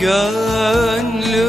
Gönlümde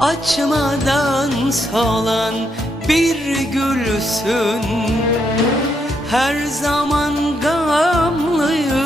açmadan solan bir gülsün. Her zaman gamlıyım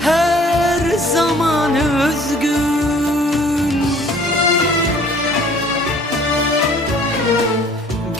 Her zaman üzgün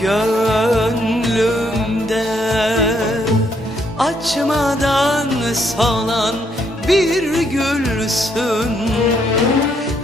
Gönlümde açmadan solan bir gülsün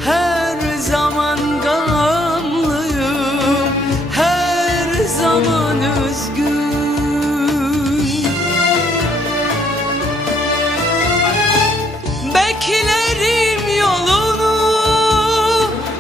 Her zaman gamlıyım, her zaman üzgün Beklerim yolunu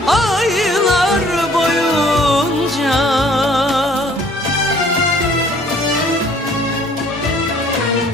aylar boyunca.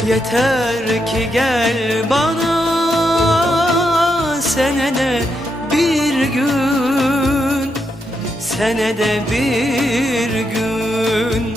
Yeter ki gel bana senede bir gün Senede bir gün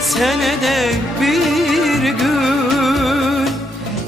Senede bir gün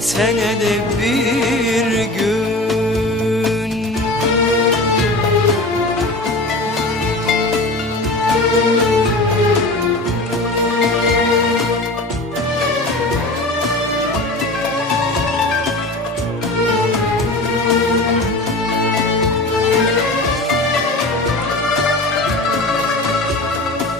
Senede bir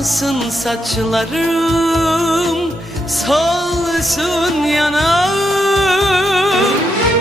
Ağarsın saçlarım Solsun yanağım.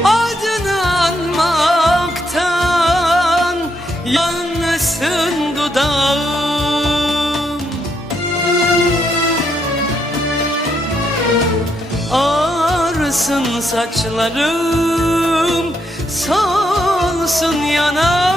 Adını anmaktan Yanısın dudağım. Ağarsın saçlarım Solsun yanağım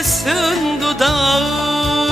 Yanısın dudağım.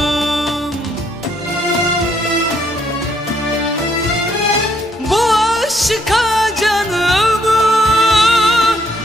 Bu aşka canımı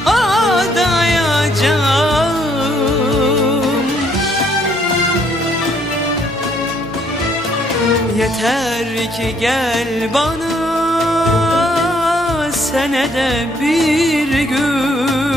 adayacağım Yeter ki gel bana senede bir gün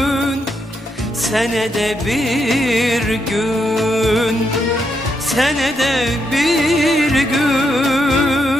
Senede bir gün Senede bir gün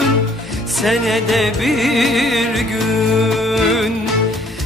Senede bir gün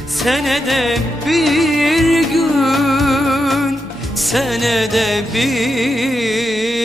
Senede bir gün Senede bir